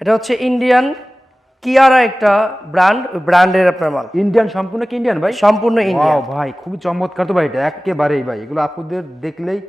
এটা হচ্ছে ইন্ডিয়ান কিয়ারা একটা ব্র্যান্ড ওই ব্র্যান্ডের আপনার মাল। ইন্ডিয়ান সম্পূর্ণ কি ইন্ডিয়ান ভাই? সম্পূর্ণ ইন্ডিয়ান ভাই খুবই চমৎকার তো ভাই এটা একেবারেই ভাই। এগুলো আপুদের দেখলেই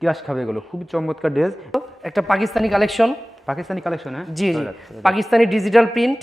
ক্রাশ খাবে এগুলো খুবই চমৎকার ড্রেস একটা পাকিস্তানি কালেকশন পাকিস্তানি কালেকশন হ্যাঁ? জি জি। Pakistani digital print.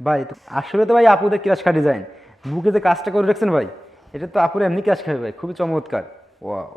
ভাই তো আসলে তো ভাই আপুদের ক্রাশ খা ডিজাইন বুকে যে কাজটা করে রেখেছেন ভাই এটা তো আপুরে এমনি ক্রাশ খাবে ভাই খুবই চমৎকার। ওয়াও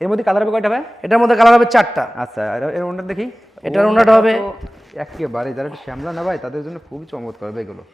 এর মধ্যে কালার হবে কয়টা ভাই? এটার মধ্যে কালার হবে চারটা। আচ্ছা আর এর ওনার দেখি। এটার ওনারটা হবে- একেবারে যারা একটু শ্যামলা না ভাই তাদের জন্য খুবই চমৎকার হবে এগুলো।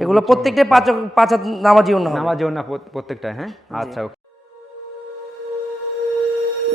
এগুলো প্রত্যেকটা পাঁচ পাঁচ নামাজি হবে। নামাজ না প্রত্যেকটা হ্যাঁ? আচ্ছা ওকে।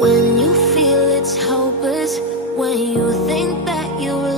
When you feel it's hopeless, when you think that you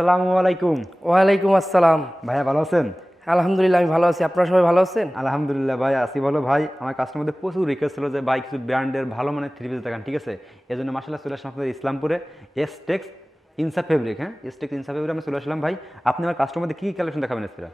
আসসালামু আলাইকুম। ওয়ালাইকুম আসসালাম। ভাইয়া ভালো আছেন? আলহামদুলিল্লাহ আমি ভালো আছি। আপনারা সবাই ভালো আছেন? আলহামদুলিল্লাহ ভাই আসি ভালো ভাই। আমার কাস্টমারদের প্রচুর রিকোয়েস্ট ছিল যে ভাই কিছু ব্র্যান্ডের ভালো মানে থ্রি পিস দেখান। ঠিক আছে? এই জন্য মাসাল্লাহ চলে আসলাম আপনাদের ইসলামপুরে। এস টেক্স ইনসা ফেব্রিক হ্যাঁ? এস টেক্স ইনসা ফেব্রিক আমি চলে আসলাম ভাই। আপনি আমার কাস্টমারদের কী কী কালেকশন দেখাবেন এসরা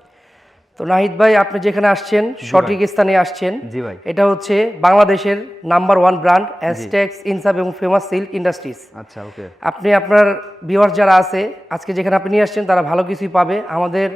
তো নাহিদ ভাই আপনি যেখানে আসছেন সঠিক স্থানে আসছেন। জি ভাই। এটা হচ্ছে বাংলাদেশের নাম্বার ওয়ান ব্র্যান্ড অ্যাস্টেক্স ইনসাব এবং ফেমাস সিল্ক ইন্ডাস্ট্রিজ আচ্ছা ওকে। আপনি আপনার ভিউয়ার যারা আছে আজকে যেখানে আপনি নিয়ে আসছেন তারা ভালো কিছুই পাবে। আমাদের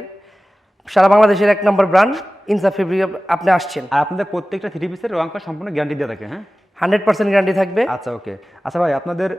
সারা বাংলাদেশের এক নম্বর ব্র্যান্ড ইনসাব ফেব্রিক আপনি আসছেন। আর আপনাদের প্রত্যেকটা থ্রি পিসের রং করা সম্পূর্ণ গ্যারান্টি দেওয়া থাকে হ্যাঁ? হান্ড্রেড পার্সেন্ট গ্যারান্টি থাকবে। আচ্ছা ওকে। আচ্ছা ভাই আপনাদের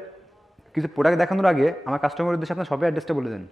কিছু প্রোডাক্ট দেখানোর আগে আমার কাস্টমারের উদ্দেশ্যে আপনার সবাই অ্যাড্রেসটা বলে দেন।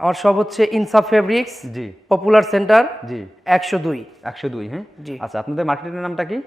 আমার সব হচ্ছে ইনসাব ফেব্রিক্স জি। পপুলার সেন্টার জি। একশো দুই। একশো দুই হ্যাঁ? জি। আচ্ছা আপনাদের মার্কেটের নামটা কি?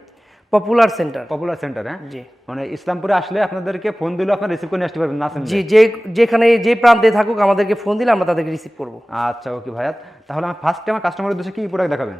পপুলার সেন্টার পপুলার সেন্টার হ্যাঁ? জি। মানে ইসলামপুরে আসলে আপনাদেরকে ফোন দিলে আপনার রিসিভ করে নিয়ে আসতে পারবেন না জি যে যেখানে যে প্রান্তে থাকুক আমাদেরকে ফোন দিলে আমরা তাদেরকে রিসিভ করব। আচ্ছা ওকে ভাইয়া। তাহলে আমার ফার্স্টে আমার কাস্টমারের উদ্দেশ্যে কি প্রোডাক্ট দেখাবেন?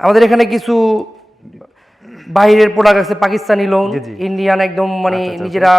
আমাদের এখানে কিছু বাইরের প্রোডাক্ট আছে পাকিস্তানি লোন। ইন্ডিয়ান একদম মানে নিজেরা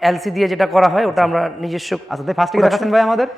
এলসি দিয়ে যেটা করা হয় ওটা আমরা নিজস্ব আচ্ছা ফার্স্টে কি দেখাচ্ছেন ভাই আমাদের?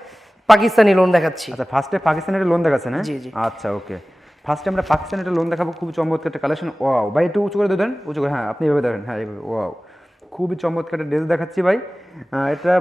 পাকিস্তানি লোন দেখাচ্ছি। আচ্ছা ফার্স্টে পাকিস্তানের লোন দেখাচ্ছেন হ্যাঁ? জি, জি। আচ্ছা ওকে ফার্স্টে আমরা পাকিস্তানের লোন দেখাবো খুব চমৎকার একটা কালেকশন ওয়াও ভাই একটু উঁচু করে দেবেন উঁচু করে হ্যাঁ আপনি এভাবে দেখেন হ্যাঁ এইভাবে ওয়াও খুবই চমৎকার একটা ড্রেস দেখাচ্ছি ভাই। এটা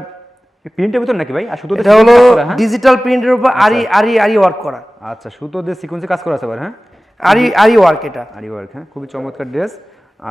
প্রিন্টের ভিতর নাকি ভাই? আর সুতো এটা হলো হ্যাঁ? ডিজিটাল প্রিন্টের উপর আরি আরি আরি ওয়ার্ক করা। আচ্ছা সুতো দিয়ে সিকোয়েন্সে কাজ করা আছে আবার হ্যাঁ? আরি আরি ওয়ার্ক এটা। আরি ওয়ার্ক হ্যাঁ খুবই চমৎকার ড্রেস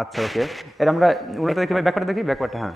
আচ্ছা ওকে এর আমরা ওনাটা দেখি ভাই ব্যাকপারটা দেখি ব্যাকপারটা হ্যাঁ।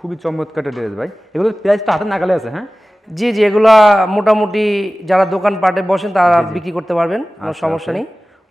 খুবই চমৎকার একটা ড্রেস ভাই। এগুলো প্রাইসটা হাতে নাগালে আছে হ্যাঁ? জি জি এগুলা মোটামুটি যারা দোকান পাটে বসেন তারা বিক্রি করতে পারবেন কোনো আচ্ছা, সমস্যা নেই।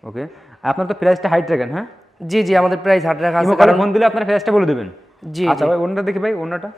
ওকে। আপনার তো প্রাইসটা হাইট রাখেন হ্যাঁ? জি জি আমাদের প্রাইস হাট রাখা আছে কারণ ফোন দিলে আপনার প্রাইসটা বলে দেবেন। জি আচ্ছা ভাই ওনাটা দেখি ভাই ওনাটা।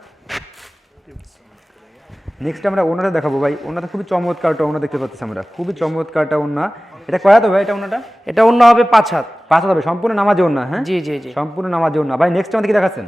নেক্সট আমরা ওনাটা দেখাবো ভাই। ওনাটা খুবই চমৎকারটা ওনা দেখতে পাচ্ছি আমরা। খুবই চমৎকারটা ওনা। এটা কয়া তো ভাই এটা ওনাটা? এটা অন্য হবে পাঁচ হাত। পাঁচ হাত হবে সম্পূর্ণ নামাজে ওনা হ্যাঁ? জি জি জি। সম্পূর্ণ নামাজে ওনা। ভাই নেক্সট আমাদের কি দেখাচ্ছেন?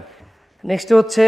নেক্সট হচ্ছে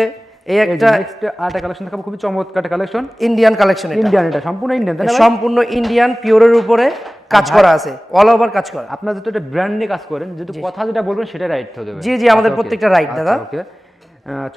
এই একটা কালেকশন দেখাবো খুবই চমৎকার কালেকশন ইন্ডিয়ান কালেকশন ইন্ডিয়ান এটা সম্পূর্ণ ইন্ডিয়ান? সম্পূর্ণ ইন্ডিয়ান পিওরের উপরে কাজ করা আছে অল ওভার কাজ করা। আপনার এটা ব্র্যান্ডে কাজ করেন কথা যেটা বলবেন সেটা রাইট জি, জি, আমাদের প্রত্যেকটা right, দাদা। ওকে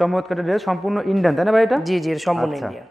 চমৎকার ড্রেস সম্পূর্ণ ইন্ডিয়ান তাই না ভাই এটা? জি জি সম্পূর্ণ আচ্ছা। ইন্ডিয়ান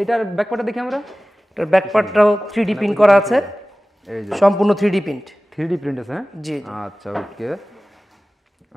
এটার ব্যাকপার্টটা দেখি আমরা। এটার ব্যাকপার্টটাও থ্রি ডি প্রিন্ট করা আছে। এই যে সম্পূর্ণ three D print three D print আছে হ্যাঁ? জি আচ্ছা ওকে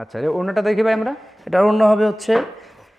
আচ্ছা রে ওড়নাটা দেখি ভাই আমরা। এটার অন্য হবে হচ্ছে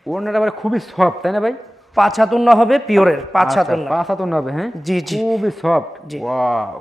ওড়নাটা আবার খুবই সফট তাই না ভাই? পাঁচ হাত অন্য হবে পিওরের পাঁচ হাত আচ্ছা, পাঁচ হাত হবে হ্যাঁ? জি, জি। খুবই সফট জি। ওয়াও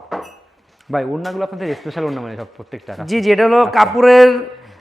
ভাই ওড়নাগুলো আপনাদের স্পেশাল ওড়না মানে সব প্রত্যেকটা। জি জি এটা হলো কাপড়ের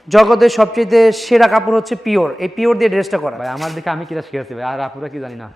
জগতের সবচেয়ে সেরা কাপড় হচ্ছে পিওর। এই পিওর দিয়ে ড্রেসটা করা। ভাই আমার দিকে আমি কিরা শিখেছি ভাই? আর আপুরা কি জানি না।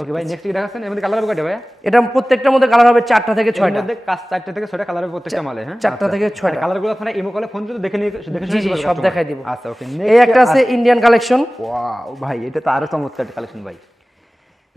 ওকে ভাই নেক্সট কি দেখাচ্ছেন মধ্যে কালার হবে কয়টা ভাই? এটা প্রত্যেকটার মধ্যে কালার হবে চারটা থেকে এর ছয়টা। মধ্যে কাজ চারটে থেকে ছয়টা কালার হবে প্রত্যেকটা মালে হ্যাঁ? চারটা থেকে ছয়টা। কালারগুলো আপনারা ইমো কলে ফোন যদি দেখে নিয়ে দেখে শুনে পারবেন সব দেখাই দিব। আচ্ছা ওকে এই একটা আছে ইন্ডিয়ান কালেকশন ওয়াও ভাই এটা তো আরও চমৎকার কালেকশন ভাই।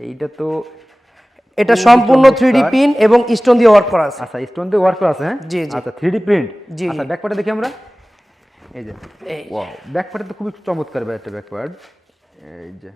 এইটা তো এটা সম্পূর্ণ থ্রি ডি পিন এবং স্টোন দিয়ে ওয়ার্ক করা আছে। আচ্ছা স্টোন দিয়ে ওয়ার্ক করা আছে হ্যাঁ? জি, জি। আচ্ছা থ্রি ডি প্রিন্ট জি, আচ্ছা। ব্যাকপার্টে দেখি আমরা। এই যে। ওয়াও ব্যাকপার্টে তো খুবই চমৎকার একটা ব্যাকপার্ট এই যে।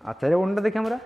আচ্ছা এর অন্যটা দেখি আমরা।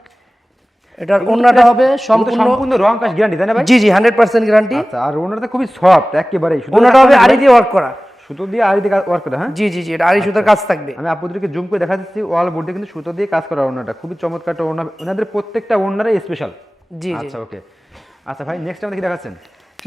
এটার অন্যটা হবে সম্পূর্ণ সম্পূর্ণ রং কাজ গ্যারান্টি তাই না ভাই? জি জি হান্ড্রেড পার্সেন্ট গ্যারান্টি আচ্ছা আর ওনাটা খুবই সফট একেবারেই। শুধু অন্যটা হবে আরি দিয়ে ওয়ার্ক করা। সুতো দিয়ে আড়ি দিয়ে ওয়ার্ক করা হ্যাঁ? জি জি জি এটা আরি সুতার কাজ থাকবে। আমি আপনাদেরকে জুম করে দেখা দিচ্ছি ওয়াল বোর্ডে কিন্তু সুতো দিয়ে কাজ করা ওনাটা খুবই চমৎকার ওনা ওনাদের প্রত্যেকটা ওনারাই স্পেশাল জি জি। আচ্ছা ওকে আচ্ছা ভাই নেক্সট আমাদের কি দেখাচ্ছেন?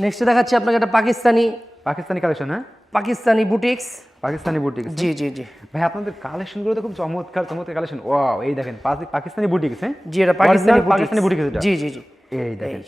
নেক্সট দেখাচ্ছি আপনাকে একটা পাকিস্তানি পাকিস্তানি কালেকশন হ্যাঁ? পাকিস্তানি বুটিক্স পাকিস্তানি বুটিক জি জি জি। ভাই আপনাদের কালেকশনগুলো তো খুব চমৎকার চমৎকার কালেকশন ওয়াও এই দেখেন পাকিস্তানি বুটিক হ্যাঁ? জি এটা পাকিস্তানি পাকিস্তানি বুটিক এটা? জি জি জি। এই দেখেন।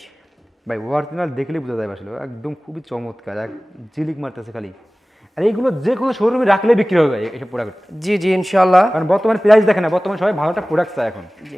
ভাই অরিজিনাল দেখলেই বোঝা যায় আসলে। একদম খুবই চমৎকার এক জিলিক মারতেছে খালি। আর এইগুলো যে কোনো শোরুমে রাখলে বিক্রি হবে ভাই এইসব প্রোডাক্ট জি জি ইনশাআল্লাহ। কারণ বর্তমানে প্রাইস দেখে না বর্তমানে সবাই ভালোটা প্রোডাক্ট চায় এখন। জি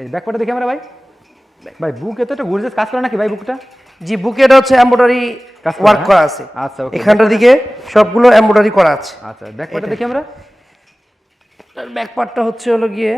এই ব্যাকপাটা দেখি আমরা ভাই। ভাই বুকে তো একটা গর্জিয়াস কাজ করে নাকি ভাই বুকটা? জি বুকে এটা হচ্ছে এমব্রয়ডারি ওয়ার্ক? করা আছে। আচ্ছা, এখানটার দিকে সবগুলো এমব্রয়ডারি করা আছে। আচ্ছা ব্যাকপাটা দেখি আমরা। ব্যাক পার্টটা হচ্ছে হলো গিয়ে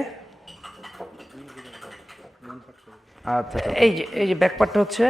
আচ্ছা আচ্ছা। এই যে এই যে ব্যাক পার্টটা হচ্ছে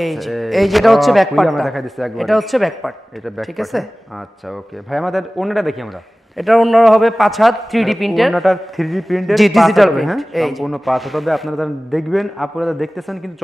এই আচ্ছা, যে এই যেটা হচ্ছে ব্যাক খুলে আমরা দেখাই একবার এটা হচ্ছে ব্যাক পার্ট এটা ব্যাক ঠিক আছে? আচ্ছা ওকে ভাই আমাদের অন্যটা দেখি আমরা। এটা অন্য হবে পাঁচ হাত থ্রি ডি প্রিন্টের থ্রি প্রিন্টের জি, digital print, হ্যাঁ? সম্পূর্ণ পাঁচ হতে হবে। আপনারা যারা দেখবেন আপনারা দেখতেছেন কিন্তু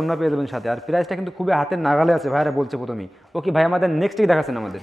অন্য পেয়ে যাবেন সাথে। আর প্রাইসটা কিন্তু খুবই হাতের নাগালে আছে ভাইরা বলছে প্রথমেই। ওকে ভাই আমাদের নেক্সট কি দেখাচ্ছেন আমাদের?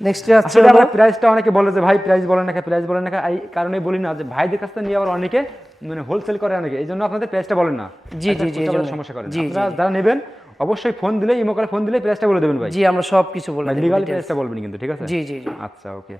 নেক্সট আছে আমরা প্রাইসটা অনেকে বলে যে ভাই প্রাইস বলেন না প্রাইস বলেন না এই কারণে বলি না যে ভাইদের কাছ থেকে নিয়ে আবার অনেকে মানে হোলসেল করে অনেকে। এই জন্য আপনাদের প্রাইসটা বলেন না। জি, জি, জি, এই খুচরা জন্য। সমস্যা করেন আপনারা যারা নেবেন অবশ্যই ফোন দিলে ইমো করে ফোন দিলে প্রাইসটা বলে দেবেন ভাই। জি আমরা সব কিছু লিগাল। প্রাইসটা বলবেন কিন্তু ঠিক আছে? জি জি জি। আচ্ছা ওকে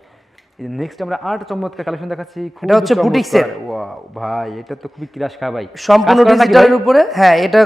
নেক্সট আমরা আট চমৎকার কালেকশন দেখাচ্ছি। এটা হচ্ছে। বুটিক্সের। ওয়াও ভাই এটা তো খুবই কিরাস খা ভাই। সম্পূর্ণ ডিজিটালের উপরে। হ্যাঁ এটা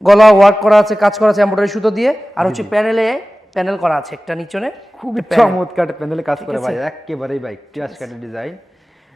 গলা ওয়ার্ক করা আছে কাজ করা আছে এমব্রয়ডারি সুতো দিয়ে। আর হচ্ছে প্যানেলে প্যানেল করা আছে একটা নিচনে। খুবই চমৎকার প্যানেলে কাজ করে ভাই একেবারেই ভাই কিরাস কাটের ডিজাইন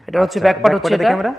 এটা হচ্ছে ব্যাক পার্ট হচ্ছে এটা। আমরা।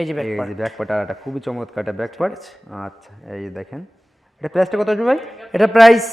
এই যে ব্যাক এই যে ব্যাক পার্ট আর এটা খুবই চমৎকার এটা ব্যাক পার্ট আচ্ছা এই দেখেন। এটা প্রাইসটা কত আসবে ভাই? এটা প্রাইস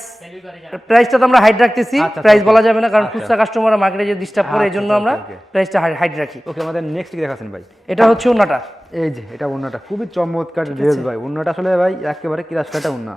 প্রাইসটা তো আমরা হাইড রাখতেছি। আচ্ছা, প্রাইস বলা যাবে না কারণ খুচরা কাস্টমাররা মার্কেটে যে ডিস্টার্ব করে এই জন্য আচ্ছা, আমরা. প্রাইসটা হাইড রাখি। ওকে আমাদের নেক্সট কি দেখাচ্ছেন ভাই? এটা হচ্ছে ওনাটা এই যে এটা অন্যটা খুবই চমৎকার ড্রেস ভাই। অন্যটা আসলে ভাই একেবারে কিরাস কাটা অন্য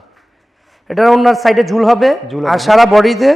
এটা ওনার সাইডে ঝুল হবে ঝুল আর সারা বডিতে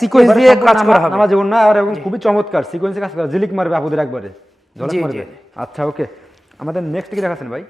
সিকোয়েন্স দিয়ে কাজ করা হবে। নামাজে অন্য আর এবং খুবই চমৎকার সিকোয়েন্সে কাজ করা। জিলিক মারবে আপুদের একবারে। ঝলক। মারবে। আচ্ছা ওকে আমাদের নেক্সট কি দেখাচ্ছেন ভাই?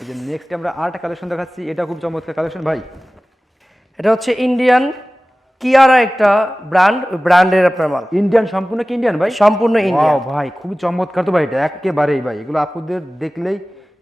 এই যে নেক্সট আমরা আর্ট কালেকশন দেখাচ্ছি এটা খুব চমৎকার কালেকশন ভাই। এটা হচ্ছে ইন্ডিয়ান কিয়ারা একটা ব্র্যান্ড ওই ব্র্যান্ডের আপনার মাল। ইন্ডিয়ান সম্পূর্ণ কি ইন্ডিয়ান ভাই? সম্পূর্ণ ইন্ডিয়ান ভাই খুবই চমৎকার তো ভাই এটা একেবারেই ভাই এগুলো আপুদের দেখলেই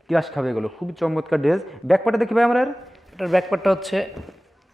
কিরাস খাবে এগুলো খুব চমৎকার ড্রেস ব্যাকপাটা দেখি ভাই আমরা? এটার ব্যাকপার্টটা হচ্ছে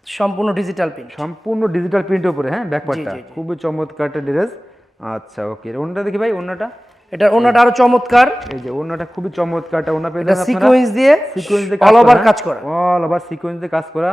সম্পূর্ণ ডিজিটাল প্রিন্ট সম্পূর্ণ ডিজিটাল প্রিন্টের উপরে হ্যাঁ ব্যাকপার্টটা। খুবই চমৎকার একটা ড্রেস আচ্ছা ওকে অন্যটা দেখি ভাই অন্যটা এটার ওনাটা আরও চমৎকার। এই যে অন্যটা খুবই চমৎকারটা অন্য পেয়ে এটা সিকোয়েন্স দিয়ে সিকোয়েন্স দিয়ে অল ওভার কাজ করা। অল ওভার সিকোয়েন্স দিয়ে কাজ করা।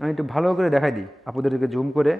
আমি একটু ভালো করে দেখাই দিই আপুদেরকে জুম করে।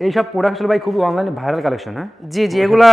এইসব প্রোডাক্ট আসলে ভাই খুবই অনলাইনে ভাইরাল কালেকশন হ্যাঁ? জি জি এগুলা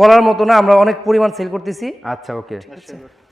বলার মতো না আমরা অনেক পরিমাণ সেল করতেছি। আচ্ছা ওকে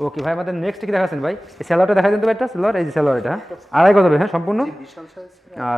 ওকে ভাই আমাদের নেক্সট কি দেখাচ্ছেন ভাই? এই স্যালোয়ারটা দেখা দিন তো ভাই একটা স্যালোয়ার এই যে স্যালোয়ার এটা হ্যাঁ? আড়াই কত হবে হ্যাঁ সম্পূর্ণ?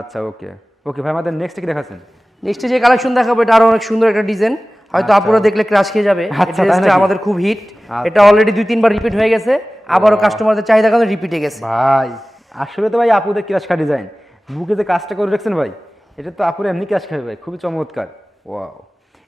আচ্ছা ওকে ওকে ভাই আমাদের নেক্সট কি দেখাচ্ছেন? নেক্সট যে কালেকশন দেখাবো এটা আরও অনেক সুন্দর একটা ডিজাইন হয়তো আপনারা দেখলে ক্রাশ খেয়ে যাবে। এই আচ্ছা, ড্রেসটা আমাদের খুব হিট আচ্ছা। এটা অলরেডি দুই তিনবার রিপিট হয়ে গেছে। আবারও কাস্টমারদের চাহিদা কারণে রিপিটে গেছে। ভাই আসলে তো ভাই আপুদের কিরাস খা ডিজাইন বুকে যে কাজটা করে রাখছেন ভাই এটা তো আপুরে এমনি কিরাস খাবে ভাই খুবই চমৎকার। ওয়াও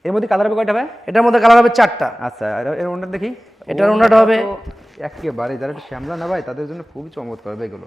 এর মধ্যে কালার হবে কয়টা ভাই? এটার মধ্যে কালার হবে চারটা। আচ্ছা এর ওনার দেখি। এটার ওড়নাটা হবে- একেবারে যারা একটু শ্যামলা না ভাই তাদের জন্য খুবই চমৎকার হবে এগুলো।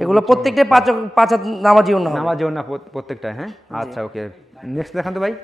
এগুলো প্রত্যেকটাই পাঁচ পাঁচ নামাজি হবে। নামাজ না প্রত্যেকটা হ্যাঁ? আচ্ছা ওকে নেক্সট দেখান তো ভাই।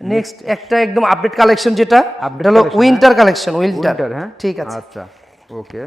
নেক্সট একটা একদম আপডেট কালেকশন যেটা এটা হলো উইন্টার কালেকশন উইন্টার হ্যাঁ? ঠিক আছে। আচ্ছা ওকে।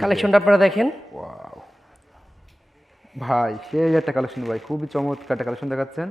কালেকশনটা আপনারা দেখেন। ওয়াও ভাই সেই একটা কালেকশন ভাই খুবই চমৎকার একটা কালেকশন দেখাচ্ছেন।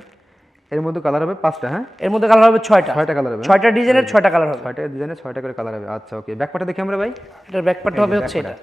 এর মধ্যে কালার হবে পাঁচটা হ্যাঁ? এর মধ্যে কালার হবে ছয়টা। ছয়টা কালার হবে। ছয়টা ডিজাইনের ছয়টা কালার হবে। ছয়টা ডিজাইনের ছয়টা করে কালার হবে। আচ্ছা ওকে। ব্যাকপাটা দেখি আমরা ভাই। এটার ব্যাকপার্ট হবে হচ্ছে এটা।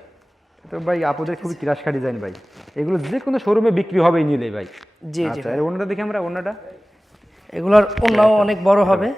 তো ভাই আপুদের খুবই কিরাসকা ডিজাইন ভাই। এগুলো যে কোনো শোরুমে বিক্রি হবেই নিলে ভাই। জি জি আচ্ছা এর অন্যটা দেখি আমরা অন্যটা এগুলোর অন্যও অনেক বড় হবে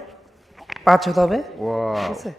পাঁচ হাত হবে। আছে?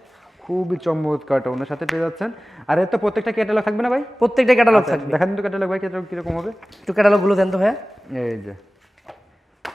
খুবই চমৎকারটা ওনার সাথে পেয়ে যাচ্ছেন। আর এর তো প্রত্যেকটা ক্যাটালগ থাকবে না ভাই? প্রত্যেকটা ক্যাটালগ থাকবে। দেখেন তো ক্যাটালগ ভাই ক্যাটালগ কীরকম হবে? একটু ক্যাটালগগুলো দেন তো ভাইয়া। এই যে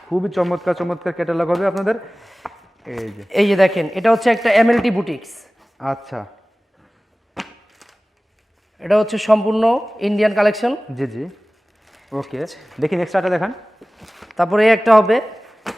খুবই চমৎকার চমৎকার ক্যাটালগ হবে আপনাদের। এই যে। এই যে দেখেন এটা হচ্ছে একটা এমএলটি বুটিক্স আচ্ছা। এটা হচ্ছে সম্পূর্ণ ইন্ডিয়ান কালেকশন জি জি। ওকে দেখি নেক্সট আটা দেখান। তারপরে এই একটা হবে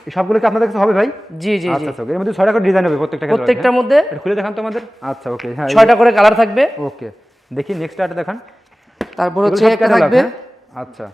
এই সবগুলো কি আপনাদের কাছে হবে ভাই? জি জি আচ্ছা আচ্ছা, okay। এর মধ্যে ছয়টা করে ডিজাইন হবে প্রত্যেকটা প্রত্যেকটার হ্যাঁ? মধ্যে? খুলে দেখান তো আমাদের আচ্ছা ওকে হ্যাঁ ছয়টা করে কালার থাকবে। ওকে দেখি নেক্সট আটা দেখান। তারপর হচ্ছে একটা থাকবে হ্যাঁ? আচ্ছা।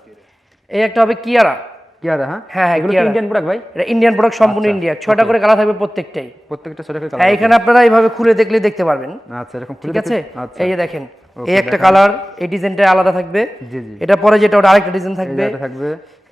এই একটা হবে কিয়ারা। কি আর হ্যাঁ? হ্যাঁ, হ্যাঁ, এগুলো। ইন্ডিয়ান প্রোডাক্ট ভাই? এটা ইন্ডিয়ান প্রোডাক্ট সম্পূর্ণ আচ্ছা, ইন্ডিয়া ছয়টা করে কালার থাকবে প্রত্যেকটাই। প্রত্যেকটা ছয়টা করে হ্যাঁ কালার এখানে আপনারা এইভাবে খুলে দেখলে দেখতে পারবেন। আচ্ছা এরকম খুলে ঠিক আছে? আচ্ছা। এই যে দেখেন। এই একটা কালার এই ডিজাইনটা আলাদা থাকবে। জি জি। এটা পরে যেটা ওটা আরেকটা ডিজাইন থাকবে। এটা থাকবে।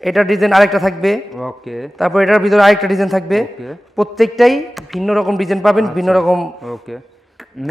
এটা ডিজাইন আরেকটা থাকবে। ওকে। তারপর এটার ভিতরে আরেকটা ডিজাইন থাকবে। ওকে। প্রত্যেকটাই ভিন্ন রকম ডিজাইন পাবেন ভিন্ন রকম ওকে।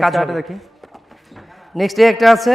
কাজ কাজটা দেখি। নেক্সট এই একটা আছে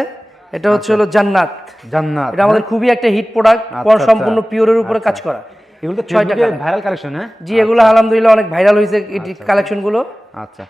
এটা হচ্ছে হলো জান্নাত। জান্নাত এটা আমাদের খুবই একটা হিট প্রোডাক্ট আচ্ছা, আচ্ছা। সম্পূর্ণ পিওরের উপরে কাজ করা। এগুলো তো ছয়টা ভাইরাল কালেকশন হ্যাঁ? জি এগুলো আলহামদুলিল্লাহ অনেক ভাইরাল হয়েছে এই কালেকশনগুলো। আচ্ছা।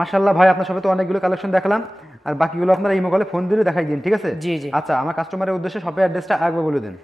মাশাল্লাহ ভাই আপনার সবাই তো অনেকগুলো কালেকশন দেখালাম। আর বাকিগুলো আপনারা এই মোবাইলে ফোন দিলে দেখাই দিন ঠিক আছে? জি, জি। আচ্ছা আমার কাস্টমারের উদ্দেশ্যে শপের অ্যাড্রেসটা একবার বলে দিন।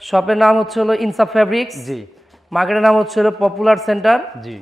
শপের নাম হচ্ছে হলো ইনসাফ ফ্যাব্রিক্স জি। মার্কেটের নাম হচ্ছে হলো পপুলার সেন্টার জি।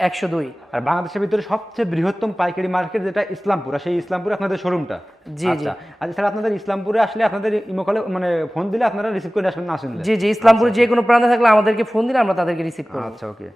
একশো দুই। আর বাংলাদেশের ভিতরে সবচেয়ে বৃহত্তম পাইকারি মার্কেট যেটা ইসলামপুর আর সেই ইসলামপুরে আপনাদের শোরুমটা জি, আচ্ছা। আর এছাড়া আপনাদের ইসলামপুরে আসলে আপনাদের ইমোকলে মানে ফোন দিলে আপনারা রিসিভ করে আসবেন না আসেন জি জি ইসলামপুরে যে কোনো প্রান্তে থাকলে আমাদেরকে ফোন দিলে আমরা তাদেরকে রিসিভ করব। আচ্ছা ওকে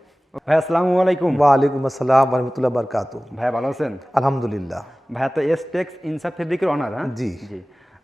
ভাই আসসালামু আলাইকুম। ওয়ালাইকুম আসসালাম রহমতুল্লাহ বরকাত ভাইয়া ভালো আছেন? আলহামদুলিল্লাহ। ভাইয়া তো এস টেক্স ইনসাফ ফেব্রিকের অনার হ্যাঁ? জি। জি।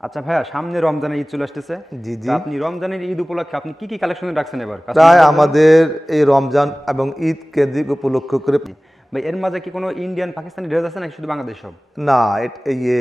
আচ্ছা ভাইয়া সামনে রমজানের ঈদ চলে আসতেছে। জি, জি। আপনি রমজানের ঈদ উপলক্ষে আপনি কি কি কালেকশন রাখছেন এবার? প্রায় আমাদের এই রমজান এবং ঈদ কেন্দ্রিক উপলক্ষ করে ভাই এর মাঝে কি কোনো ইন্ডিয়ান পাকিস্তানি ড্রেস আছে নাকি শুধু বাংলাদেশ সব? না ইয়ে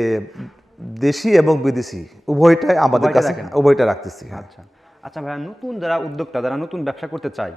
দেশি এবং বিদেশি উভয়টাই আমাদের কাছে উভয়টা রাখতেছি হ্যাঁ। আচ্ছা। আচ্ছা ভাইয়া নতুন যারা উদ্যোক্তা যারা নতুন ব্যবসা করতে চায়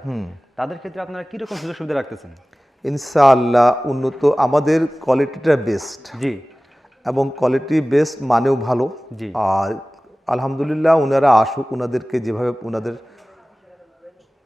তাদের ক্ষেত্রে আপনারা কীরকম সুযোগ সুবিধা রাখতেছেন? ইনশাআল্লাহ উন্নত আমাদের কোয়ালিটিটা বেস্ট জি। এবং কোয়ালিটি বেস্ট মানেও ভালো। আর আলহামদুলিল্লাহ ওনারা আসুক ওনাদেরকে যেভাবে ওনাদের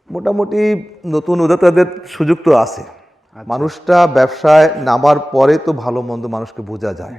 মোটামুটি নতুন উদ্যোক্তাদের সুযোগ তো আছে। আচ্ছা। মানুষটা ব্যবসায় নামার পরে তো ভালো মন্দ মানুষকে বোঝা যায়।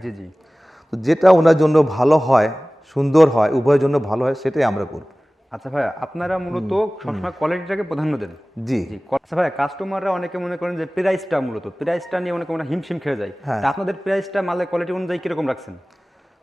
তো যেটা ওনার জন্য ভালো হয় সুন্দর হয় উভয়ের জন্য ভালো হয় সেটাই আমরা করব। আচ্ছা আপনারা মূলত সবসময় কোয়ালিটিটাকে প্রাধান্য দেন। জি। জি আচ্ছা ভাইয়া কাস্টমাররা অনেকে মনে করেন যে প্রাইসটা মূলত প্রাইসটা নিয়ে অনেকে মনে হিমশিম খেয়ে যায়। হ্যাঁ। তা আপনাদের প্রাইসটা মালের কোয়ালিটি অনুযায়ী কীরকম রাখছেন?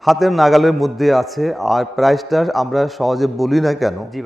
হাতের নাগালের মধ্যে আছে আর প্রাইসটা আমরা সহজে বলি না কেন? জি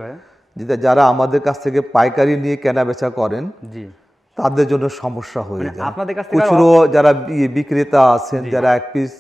যেটা যারা আমাদের কাছ থেকে পাইকারি নিয়ে কেনা বেচা করেন জি। তাদের জন্য সমস্যা হয়ে মানে যায়। আপনাদের কাছ থেকে খুচরো যারা বিক্রেতা আছেন যারা এক পিস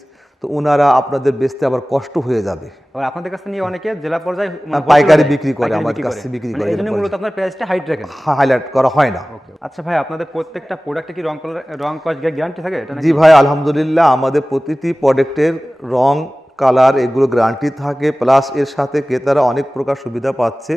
তো ওনারা আপনাদের বেচতে আবার কষ্ট হয়ে যাবে। আপনাদের কাছে নিয়ে অনেকে জেলা পর্যায়ে মানে হ্যাঁ, পাইকারি বিক্রি করে, আমাদের কাছে বিক্রি মানে করে এই জন্য মূলত আপনার প্রাইসটা হাইট রাখেন। হাইলাইট করা হয় না। আচ্ছা ভাই আপনাদের প্রত্যেকটা প্রোডাক্টে কি রং কলার রং কস গ্যারান্টি থাকে? এটা জি ভাই আলহামদুলিল্লাহ আমাদের প্রতিটি প্রোডাক্টের রং কালার এগুলো গ্যারান্টি থাকে। প্লাস এর সাথে ক্রেতারা অনেক প্রকার সুবিধা পাচ্ছে।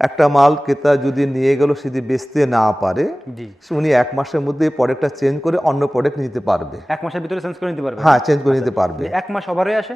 একটা মাল ক্রেতা যদি নিয়ে গেল যদি বেচতে না পারে উনি এক মাসের মধ্যে প্রোডাক্টটা চেঞ্জ করে অন্য প্রোডাক্ট নিতে পারবে। এক মাসের ভিতরে চেঞ্জ করে নিতে পারবে। হ্যাঁ চেঞ্জ করে নিতে পারবে। এক মাস ওভারে আসে?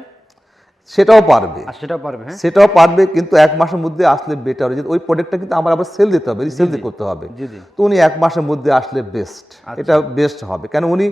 সেটাও পারবে। আর সেটাও পারবে হ্যাঁ। সেটাও পারবে কিন্তু এক মাসের মধ্যে আসলে বেটার যে ওই প্রোডাক্টটা কিন্তু আমার আবার সেল দিতে হবে রিসেল করতে হবে। তো উনি এক মাসের মধ্যে আসলে বেস্ট এটা বেস্ট হবে। কেন উনি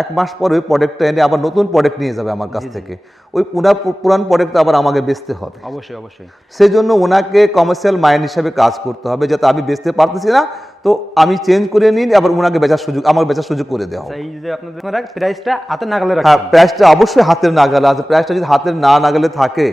এক মাস পর ওই প্রোডাক্টটা এনে আবার নতুন প্রোডাক্ট নিয়ে যাবে আমার কাছ থেকে। ওই পুরা পুরান প্রোডাক্টটা আবার আমাকে বেচতে হবে। অবশ্যই অবশ্যই। সেই জন্য ওনাকে কমার্শিয়াল মাইন্ড হিসাবে কাজ করতে হবে যাতে আমি বেচতে পারতেছি না তো আমি চেঞ্জ করে নিন আবার ওনাকে বেচার সুযোগ আমার বেচার সুযোগ করে দেওয়া এই যে আপনাদের আপনারা প্রাইসটা হাতে নাগালে হ্যাঁ প্রাইসটা অবশ্যই হাতের নাগালে আছে। প্রাইসটা যদি হাতের না নাগালে থাকে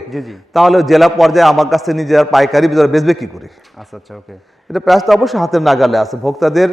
তাহলে জেলা পর্যায়ে আমার কাছে নিজে আর পাইকারি বাজারে বেচবে কি করে? আচ্ছা আচ্ছা ওকে এটা প্রাইসটা অবশ্যই হাতের নাগালে আছে। ভোক্তাদের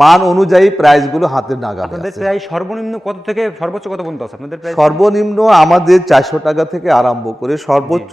মান অনুযায়ী প্রাইসগুলো হাতের নাগালে আপনাদের প্রায় সর্বনিম্ন কত থেকে সর্বোচ্চ কত পর্যন্ত আছে? আপনাদের প্রাইস সর্বনিম্ন আমাদের চারশো টাকা থেকে আরম্ভ করে সর্বোচ্চ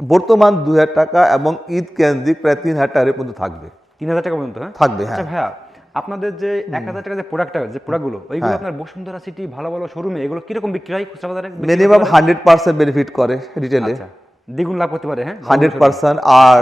বর্তমান দু হাজার টাকা এবং ঈদ কেন্দ্রিক প্রায় তিন হাজার টাকার পর্যন্ত থাকবে। তিন হাজার টাকা পর্যন্ত হ্যাঁ? থাকবে আচ্ছা হ্যাঁ ভাইয়া আপনাদের যে এক হাজার টাকা যে প্রোডাক্টটা যে প্রোডাক্টগুলো ওইগুলো আপনার বসুন্ধরা সিটি ভালো ভালো শোরুমে এগুলো কীরকম বিক্রি হয় খুচরা বাজারে মিনিমাম হান্ড্রেড পার্সেন্ট বেনিফিট করে রিটেলে আচ্ছা দ্বিগুণ লাভ করতে পারে হ্যাঁ? হান্ড্রেড পার্সেন্ট আর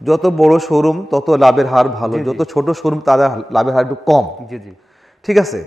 যত বড় শোরুম তত লাভের হার ভালো যত ছোট শোরুম তাদের লাভের হার একটু কম। জি জি। ঠিক আছে?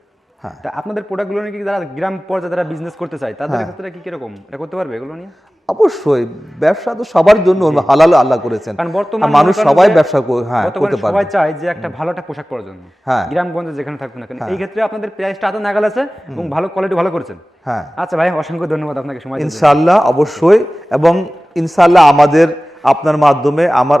হ্যাঁ। আপনাদের প্রোডাক্টগুলো নাকি যারা গ্রাম পর্যায়ে যারা বিজনেস করতে চায় তাদের ক্ষেত্রে কি কীরকম? এটা করতে পারবে এগুলো নিয়ে? অবশ্যই ব্যবসা তো সবার জন্য হালাল আল্লাহ করেছেন। কারণ বর্তমানে মানুষ সবাই ব্যবসা হ্যাঁ করতে পারবে। সবাই চায় যে একটা ভালো একটা পোশাক পরার জন্য। হ্যাঁ। গ্রামগঞ্জে যেখানে থাকুক না কেন এই ক্ষেত্রে আপনাদের প্রাইসটা হাতে নাগাল আছে এবং ভালো কোয়ালিটি ভালো করেছেন। হ্যাঁ। আচ্ছা ভাই অসংখ্য ধন্যবাদ আপনাকে সময়। ইনশাল্লাহ অবশ্যই এবং ইনশাল্লাহ আমাদের আপনার মাধ্যমে আমার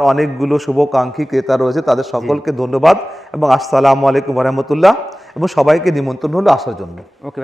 অনেকগুলো শুভকাঙ্ক্ষী ক্রেতা রয়েছে তাদের সকলকে ধন্যবাদ এবং আসসালামু আলাইকুম রহমতুল্লাহ এবং সবাইকে নিমন্ত্রণ হলো আসার জন্য। ওকে